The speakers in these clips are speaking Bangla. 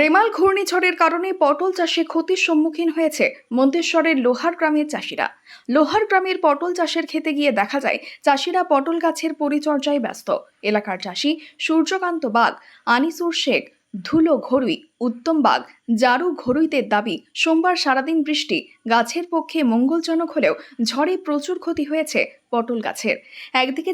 রেমাল ঘূর্ণিঝড়ের কারণে পটল চাষে ক্ষতির সম্মুখীন হয়েছে মন্তেশ্বরের লোহার গ্রামের চাষিরা। লোহার গ্রামের পটল চাষের খেতে গিয়ে দেখা যায়, চাষিরা পটল গাছের পরিচর্যায় ব্যস্ত। এলাকার চাষি সূর্যকান্ত বাগ, আনিসুর শেখ ধুলো ঘরুই উত্তম বাঘ, জারু ঘরুইদের দাবি, সোমবার সারাদিন বৃষ্টি, গাছের পক্ষে মঙ্গলজনক হলেও ঝড়ে প্রচুর ক্ষতি হয়েছে পটল গাছের। একদিকে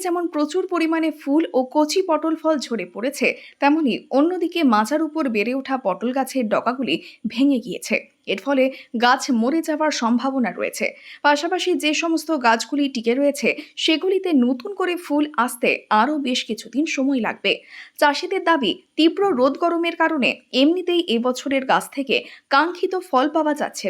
যেমন প্রচুর পরিমাণে ফুল ও কচি পটল ফল ঝরে পড়েছে, তেমনি অন্যদিকে মাচার উপর বেড়ে ওঠা পটল গাছের ডকাগুলি ভেঙে গিয়েছে। এর ফলে গাছ মরে যাওয়ার সম্ভাবনা রয়েছে। পাশাপাশি যে সমস্ত গাছগুলি টিকে রয়েছে, সেগুলিতে নতুন করে ফুল আসতে আরও বেশ কিছুদিন সময় লাগবে। চাষিদের দাবি, তীব্র রোদ গরমের কারণে এমনিতেই এবছরের গাছ থেকে কাঙ্ক্ষিত ফল পাওয়া যাচ্ছে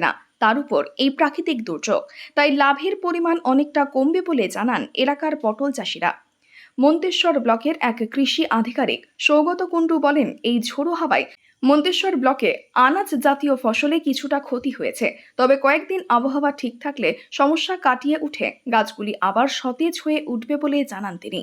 না। তার উপর এই প্রাকৃতিক দুর্যোগ। তাই লাভের পরিমাণ অনেকটা কমবে বলে জানান এলাকার পটল চাষিরা। মন্তেশ্বর ব্লকের এক কৃষি আধিকারিক সৌগত কুণ্ডু বলেন এই ঝোড়ো হাওয়ায় মন্তেশ্বর ব্লকে আনাজ জাতীয় ফসলে কিছুটা ক্ষতি হয়েছে। তবে কয়েকদিন আবহাওয়া ঠিক থাকলে সমস্যা কাটিয়ে উঠে গাছগুলি আবার সতেজ হয়ে উঠবে বলে জানান তিনি।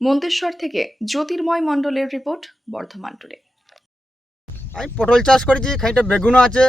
মন্তেশ্বর থেকে জ্যোতির্ময় মণ্ডলের রিপোর্ট বর্ধমান টুডে। আমি পটল চাষ করেছি খানিকটা বেগুনও আছে।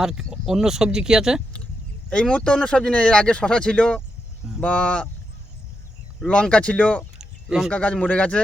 আর অন্য সবজি কি আছে? এই মুহূর্তে অন্য সবজি নেই এর আগে শশা ছিল বা লঙ্কা ছিল লঙ্কা গাছ মরে গেছে।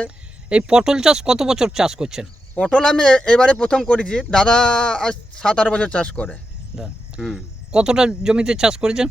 এই পটল চাষ কত বছর চাষ করছেন? পটল আমি এবারে প্রথম করেছি দাদা আজ সাত আট বছর চাষ করে। হুম। কতটা জমিতে চাষ করেছেন?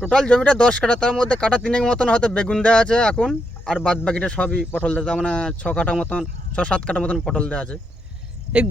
টোটাল জমিটা দশ কাটা তার মধ্যে কাটা তিনেক মতন হয়তো বেগুন দেওয়া আছে এখন আর বাদ বাকিটা সবই পটল দেওয়া মানে ছ কাটা মতন ছ সাত কাটা মতন পটল দেওয়া আছে। এই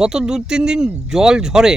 গত দু তিন দিন জল ঝরে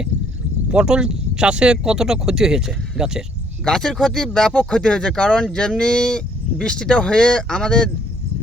পটল চাষে কতটা ক্ষতি হয়েছে গাছের? গাছের ক্ষতি ব্যাপক ক্ষতি হয়েছে কারণ যেমনি বৃষ্টিটা হয়ে আমাদের,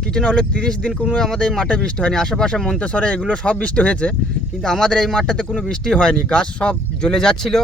কিছু না হলে তিরিশ দিন কোনো আমাদের এই মাঠে বৃষ্টি হয়নি। আশেপাশে মন্তেশ্বরে এগুলো সব বৃষ্টি হয়েছে, কিন্তু আমাদের এই মাঠটাতে কোনো বৃষ্টি হয়নি। গাছ সব জ্বলে যাচ্ছিল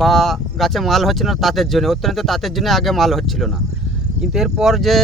বা গাছে মাল হচ্ছে না তাঁতের জন্য। অত্যন্ত তাঁতের জন্য আগে মাল হচ্ছিল না। কিন্তু এরপর যে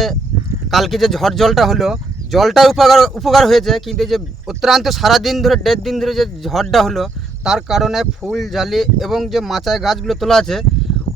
কালকে যে ঝড় জলটা হলো, জলটা উপকার উপকার হয়েছে, কিন্তু যে অত্যন্ত সারাদিন ধরে, দেড় দিন ধরে যে ঝড়টা হলো, তার কারণে ফুল, জালি এবং যে মাচায় গাছগুলো তোলা আছে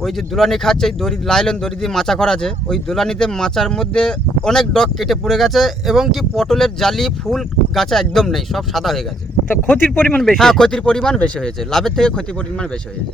ওই যে দুলানি খাচ্ছে এই দড়ি লাইলন দড়ি দিয়ে মাচা করা আছে। ওই দুলানিতে মাচার মধ্যে অনেক ডগ কেটে পড়ে গেছে এবং কি পটলের জালি ফুল গাছে একদম নেই সব সাদা হয়ে গেছে। তা ক্ষতির পরিমাণ বেশি? হ্যাঁ ক্ষতির পরিমাণ বেশি হয়েছে। লাভের থেকে ক্ষতির পরিমাণ বেশি হয়েছে।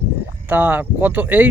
তা কত এই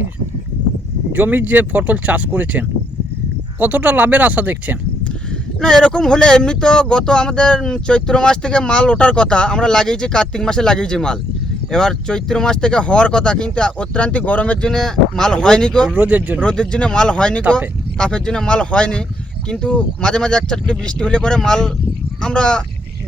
জমির যে পটল চাষ করেছেন কতটা লাভের আশা দেখছেন? না এরকম হলে এমনি তো গত আমাদের চৈত্র মাস থেকে মাল ওঠার কথা। আমরা লাগিয়েছি কার্তিক মাসে লাগিয়েছি মাল। এবার চৈত্র মাস থেকে হওয়ার কথা কিন্তু অত্রান্তি গরমের জন্য মাল হয়নি কো রোদের জন্য। রোদের জন্য মাল হয়নি কো তাপে। তাপের জন্য মাল হয়নি। কিন্তু মাঝে মাঝে এক চারটি বৃষ্টি হলে পরে মাল আমরা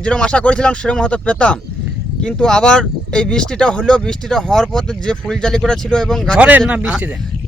যেরকম আশা করেছিলাম সেরকম হয়তো পেতাম। কিন্তু আবার এই বৃষ্টিটা হলো বৃষ্টিটা হওয়ার পথে যে ফুল জালি করা ছিল এবং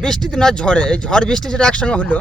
বৃষ্টিতে? না ঝড়ে এই ঝড় বৃষ্টি সেটা একসঙ্গে হলো।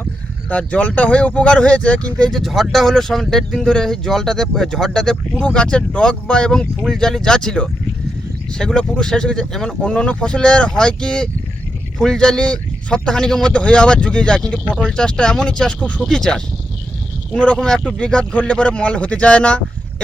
তার জলটা হয়ে উপকার হয়েছে কিন্তু এই যে ঝড়টা হলো সব দেড় দিন ধরে এই জলটাতে ঝড়টাতে পুরো গাছের ডগ বা এবং ফুল জালি যা ছিল সেগুলো পুরো শেষ হয়ে গেছে। এমন অন্য অন্য ফসলের হয় কি, ফুল জালি সপ্তাহখানিকের মধ্যে হয়ে আবার জুগিয়ে যায়। কিন্তু পটল চাষটা এমনই চাষ, খুব সুখী চাষ। কোনো রকম একটু বিঘাত ঘটলে পরে মল হতে চায় না।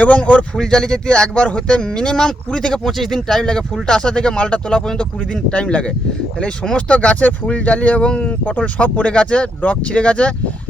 এবং ওর ফুল জালি যেতে একবার হতে মিনিমাম কুড়ি থেকে পঁচিশ দিন টাইম লাগে, ফুলটা আসা থেকে মালটা তোলা পর্যন্ত কুড়ি দিন টাইম লাগে। তাহলে এই সমস্ত গাছের ফুল জালি এবং পটল সব পড়ে গেছে, ডগ ছিঁড়ে গেছে।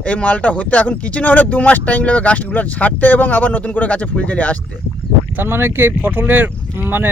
এই মালটা হতে এখন কিছু না হলে দু মাস টাইম লাগবে গাছগুলো ছাড়তে এবং আবার নতুন করে গাছে ফুল জালি আসতে। তার মানে কি পটলের মানে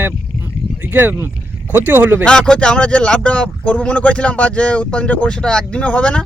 ক্ষতি হলো হ্যাঁ ক্ষতি আমরা যে লাভটা করব মনে করেছিলাম বা যে উৎপাদনটা করব সেটা একদিনও হবে না।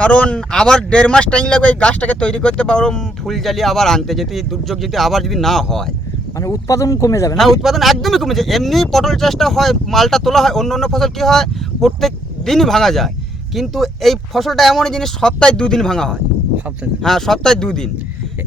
কারণ আবার দেড় মাস টাইম লাগবে এই গাছটাকে তৈরি করতে ওরম ফুল জালি আবার আনতে যদি দুর্যোগ যদি আবার যদি না হয়। মানে উৎপাদন কমে যাবে না না উৎপাদন একদমই কমে যায়। এমনি পটল চাষটা হয় মালটা তোলা হয় অন্য অন্য ফসল কি হয় প্রত্যেক দিনই ভাঙা যায়। কিন্তু এই ফসলটা এমনই জিনিস সপ্তাহে দুদিন ভাঙা হয়। সপ্তাহে হ্যাঁ সপ্তাহে দুদিন।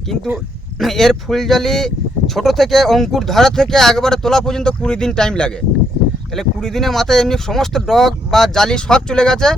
কিন্তু এর ফুল জালি ছোট থেকে অঙ্কুর ধরা থেকে একবারে তোলা পর্যন্ত কুড়ি দিন টাইম লাগে। তাহলে কুড়ি দিনের মাথায় এমনি সমস্ত ডগ বা জালি সব চলে গেছে।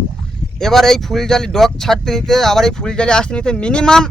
এবার এই ফুল জালি ডগ ছাড়তে নিতে আবার এই ফুল জালি আসতে নিতে মিনিমাম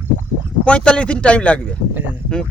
পঁয়তাল্লিশ দিন টাইম লাগবে।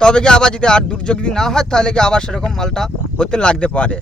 তবে কি আবার যদি আর দুর্যোগ যদি না হয় তাহলে কি আবার সেরকম মালটা হতে লাগতে পারে।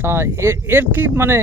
তা এর কি মানে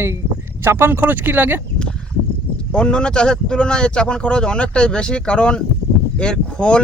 চাপান খরচ কি লাগে? অন্য অন্য চাষের তুলনায় এর চাপান খরচ অনেকটাই বেশি কারণ এর খোল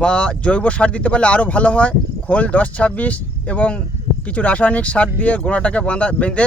বা জৈব সার দিতে পারলে আরও ভালো হয়। খোল দশ ছাব্বিশ এবং কিছু রাসায়নিক সার দিয়ে গোড়াটাকে বাঁধা বেঁধে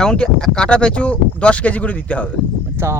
এমনকি কাটা পেঁচু দশ কেজি করে দিতে হবে। তা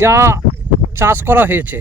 যা চাষ করা হয়েছে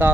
তা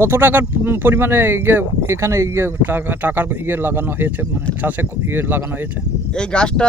কত টাকার পরিমাণে ইয়ে এখানে ইয়ে টাকা টাকার ইয়ে লাগানো হয়েছে মানে চাষে ইয়ে লাগানো হয়েছে? এই গাছটা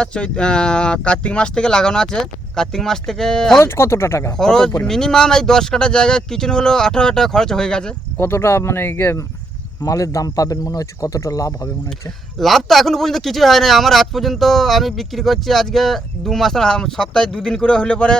কার্তিক মাস থেকে লাগানো আছে। কার্তিক মাস থেকে খরচ কতটা টাকা? খরচ মিনিমাম এই দশ কাটা জায়গায় কিছু না হলেও আঠারো টাকা খরচ হয়ে গেছে। কতটা মানে ইয়ে মালের দাম পাবেন মনে হচ্ছে কতটা লাভ হবে মনে হচ্ছে? লাভ তো এখনও পর্যন্ত কিছুই হয় না আমার আজ পর্যন্ত আমি বিক্রি করছি আজকে দু মাস সপ্তাহে দুদিন করে হলে পরে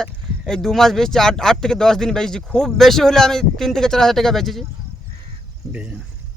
এই দু মাস বেচছি আট আট থেকে দশ দিন বেচছি। খুব বেশি হলে আমি তিন থেকে চার হাজার টাকা বেচেছি।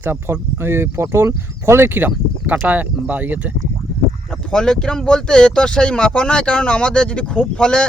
তা পটল ফলে কিরাম? কাটায় বা ইয়েতে? ফলে কিরম বলতে এ তো আর সেই মাপা নয় কারণ আমাদের যদি খুব ফলে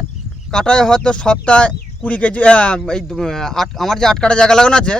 কাটায় হয়তো সপ্তাহে কুড়ি কেজি এই আট আমার যে আট কাটা জায়গা লাগানো আছে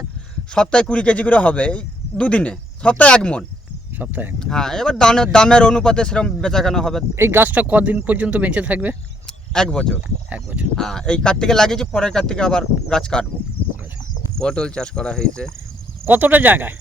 সপ্তাহে কুড়ি কেজি করে হবে। এই দুদিনে সপ্তাহে এক মন। সপ্তাহে। হ্যাঁ এবার দামের দামের অনুপাতে সেরকম বেচাকেনা হবে। এই গাছটা কদিন পর্যন্ত বেঁচে থাকবে? এক বছর। এক বছর। হ্যাঁ এই কার্তিকে লাগিয়েছি পরের কার্তিকে আবার গাছ কাটবো। পটল চাষ করা হয়েছে। কতটা জায়গায়?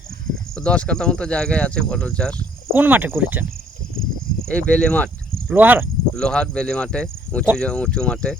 দশ কাঠা মতো জায়গায় আছে পটল চাষ। কোন মাঠে করেছেন? এই বেলে মাঠ। লোহার? লোহার বেলে মাঠে উঁচু উঁচু মাঠে।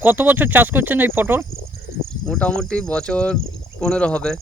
কত বছর চাষ করছেন এই পটল? মোটামুটি বছর পনেরো হবে।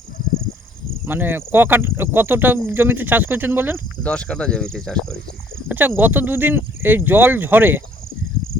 মানে ক কাঠ কতটা জমিতে চাষ করছেন বলেন দশ কাঠা জমিতে চাষ করেছি। আচ্ছা গত দুদিন এই জল ঝড়ে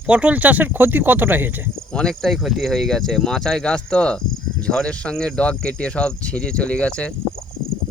পটল চাষের ক্ষতি কতটা হয়েছে? অনেকটাই ক্ষতি হয়ে গেছে। মাচায় গাছ তো ঝড়ের সঙ্গে ডগ কেটে সব ছিঁড়ে চলে গেছে।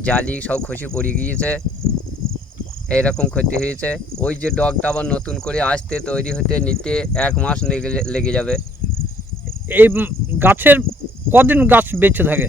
জালি সব খসে পড়ে গিয়েছে। এইরকম ক্ষতি হয়েছে। ওই যে ডগটা আবার নতুন করে আসতে তৈরি হতে নিতে এক মাস লেগে- লেগে যাবে। এই গাছের কদিন গাছ বেঁচে থাকে?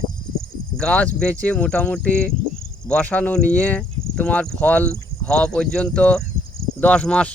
গাছ বেচে মোটামুটি বসানো নিয়ে তোমার ফল হওয়া পর্যন্ত দশ মাস।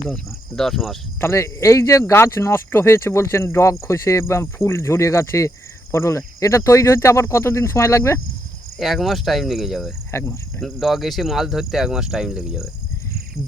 দশ মাস। দশ মাস। তাহলে এই যে গাছ নষ্ট হয়েছে বলছেন ডগ খসে বা ফুল ঝরে গেছে পটলে এটা তৈরি হতে আবার কতদিন সময় লাগবে? এক মাস টাইম লেগে যাবে। এক মাস ডগ এসে মাল ধরতে এক মাস টাইম লেগে যাবে।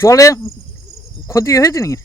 জলে ক্ষতি হয়েছে নাকি?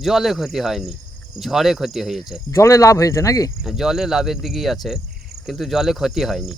জলে ক্ষতি হয়নি ঝড়ে ক্ষতি হয়েছে। জলে লাভ হয়েছে নাকি? জলে লাভের দিকেই আছে। কিন্তু জলে ক্ষতি হয়নি।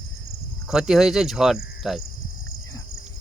ক্ষতি হয়েছে ঝড়টায়।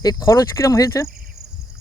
এই খরচ কিরম হয়েছে?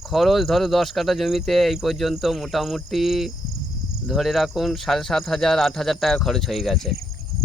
খরচ ধরো দশ কাঠা জমিতে এই পর্যন্ত মোটামুটি ধরে রাখুন সাড়ে সাত হাজার আট হাজার টাকা খরচ হয়ে গেছে।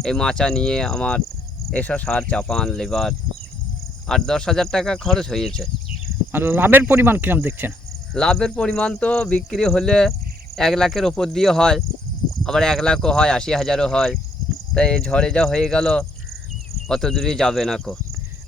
এই মাচা নিয়ে আমার এসব সার চাপান লেবার আট দশ হাজার টাকা খরচ হয়েছে। আর লাভের পরিমাণ কিরম দেখছেন? লাভের পরিমাণ তো বিক্রি হলে এক লাখের ওপর দিয়ে হয় আবার এক লাখও হয় আশি হাজারও হয়। তাই এই ঝড়ে যা হয়ে গেল অত দূরে যাবে না কো।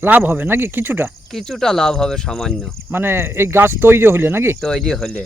লাভ হবে নাকি কিছুটা? কিছুটা লাভ হবে সামান্য। মানে এই গাছ তৈরি হলে নাকি? তৈরি হলে।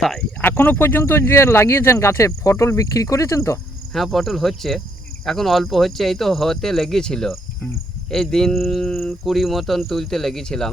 তা এখনও পর্যন্ত যে লাগিয়েছেন গাছে পটল বিক্রি করেছেন তো? হ্যাঁ পটল হচ্ছে। এখন অল্প হচ্ছে এই তো হতে লেগেছিল। এই দিন কুড়ি মতন তুলতে লেগেছিলাম।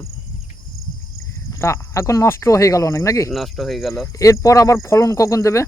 তা এখন নষ্ট হয়ে গেল অনেক নাকি? নষ্ট হয়ে গেল। এরপর আবার ফলন কখন দেবে?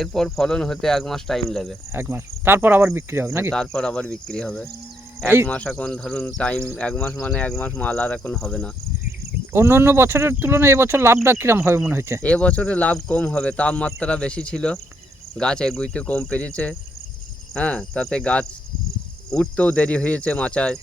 এরপর ফলন হতে এক মাস টাইম নেবে এক মাস। তারপর আবার বিক্রি হবে নাকি? তারপর আবার বিক্রি হবে। এক মাস এখন ধরুন টাইম এক মাস মানে এক মাস মাল আর এখন হবে না। অন্য অন্য বছরের তুলনায় এবছর লাভটা কিরম হবে মনে হচ্ছে? এ বছরে লাভ কম হবে তাপমাত্রা বেশি ছিল গাছ এগুইতে কম পেরেছে হ্যাঁ তাতে গাছ উঠতেও দেরি হয়েছে মাচায়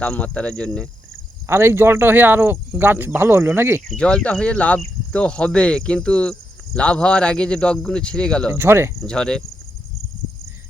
তাপমাত্রার জন্যে। আর এই জলটা হয়ে আরও গাছ ভালো হলো নাকি? জলটা হয়ে লাভ তো হবে কিন্তু লাভ হওয়ার আগে যে ডগগুলো ছিঁড়ে গেল ঝরে? ঝড়ে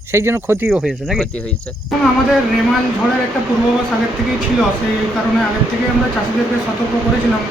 সেই জন্য ক্ষতিও হয়েছে নাকি? ক্ষতি হয়েছে। আমাদের রেমাল ঝড়ের একটা পূর্বাভাস আগের থেকেই ছিল সেই কারণে আগের থেকে আমরা চাষিদেরকে সতর্ক করেছিলাম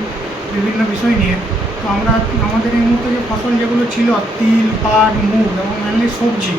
বিভিন্ন বিষয় নিয়ে। তো আমরা আমাদের এই মুহূর্তে যে ফসল যেগুলো ছিল তিল পাট মুগ এবং মেনলি সবজি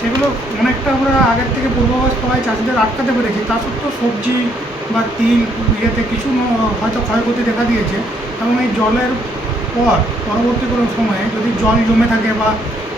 সেগুলো অনেকটা আমরা আগের থেকে পূর্বাভাস পাওয়ায় চাষিদের আটকাতে পেরেছি। তা সত্ত্বেও সবজি বা তিল ইয়েতে কিছু ন- হয়তো ক্ষয়ক্ষতি দেখা দিয়েছে এবং এই জলের পর পরবর্তী কোনো সময়ে যদি জল জমে থাকে বা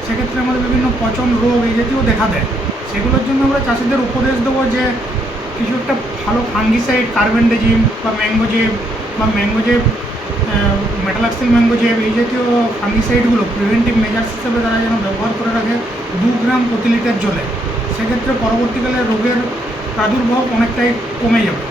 সেক্ষেত্রে আমাদের বিভিন্ন পচন রোগ এই জাতীয় দেখা দেয়। সেগুলোর জন্য আমরা চাষিদের উপদেশ দেবো যে কিছু একটা ভালো ফাঙ্গিসাইড কার্বেন্ডেজিম বা ম্যাঙ্গোজেব বা ম্যাঙ্গোজেব মেটালাক্সিল ম্যাঙ্গোজেব এই জাতীয় ফাঙ্গিসাইডগুলো প্রিভেন্টিভ মেজার্স হিসেবে তারা যেন ব্যবহার করে রাখে দু গ্রাম প্রতি লিটার জলে। সেক্ষেত্রে পরবর্তীকালে রোগের প্রাদুর্ভাব অনেকটাই কমে যাবে।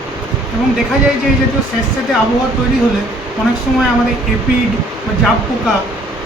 এবং দেখা যায় যে এই জাতীয় স্যাঁতস্যাঁতে আবহাওয়া তৈরি হলে অনেক সময় আমাদের এপিড বা জাব পোকা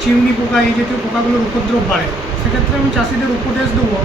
চিমনি পোকা এই জাতীয় পোকাগুলোর উপদ্রব বাড়ে। সেক্ষেত্রে আমি চাষিদের উপদেশ দেবো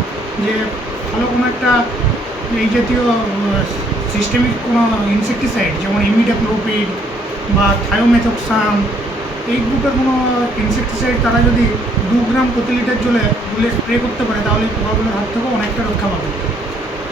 যে ভালো কোনো একটা এই জাতীয় সিস্টেমিক কোনো ইনসেকটিসাইড যেমন ইমিডাক্লোপিড বা থায়োমেথক্সাম এই গ্রুপের কোনো ইনসেকটিসাইড তারা যদি দু গ্রাম প্রতি লিটার জলে গুলে স্প্রে করতে পারে তাহলে এই পোকাগুলোর হাত থেকেও অনেকটা রক্ষা পাবে।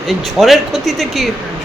এই ঝড়ের ক্ষতিতে কি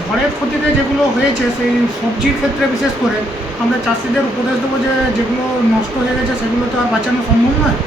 ঝড়ের ক্ষতিতে যেগুলো হয়েছে, সেই সবজির ক্ষেত্রে বিশেষ করে আমরা চাষিদের উপদেশ দেবো যে যেগুলো নষ্ট হয়ে গেছে সেগুলো তো আর বাঁচানো সম্ভব নয়।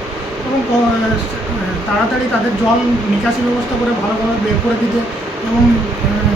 এবং তাড়াতাড়ি তাদের জল নিকাশি ব্যবস্থা করে ভালোভাবে বের করে দিতে এবং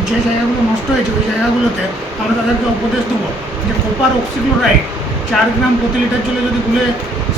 যে জায়গাগুলো নষ্ট হয়েছে ওই জায়গাগুলোতে আমরা তাদেরকে উপদেশ দেবো যে কোপার অক্সিক্লোরাইড চার গ্রাম প্রতি লিটার জলে যদি গুলে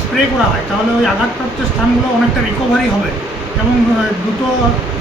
স্প্রে করা হয়, তাহলে ওই আঘাতপ্রাপ্ত স্থানগুলো অনেকটা রিকভারি হবে। এবং দ্রুত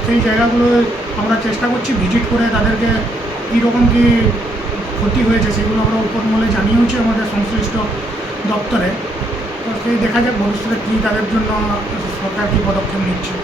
সেই জায়গাগুলো আমরা চেষ্টা করছি ভিজিট করে তাদেরকে কীরকম কী ক্ষতি হয়েছে সেগুলো আমরা উপর মূলে জানিয়েওছি আমাদের সংশ্লিষ্ট দপ্তরে। তো সেই দেখা যাক ভবিষ্যতে কী তাদের জন্য সরকার কী পদক্ষেপ নিচ্ছে।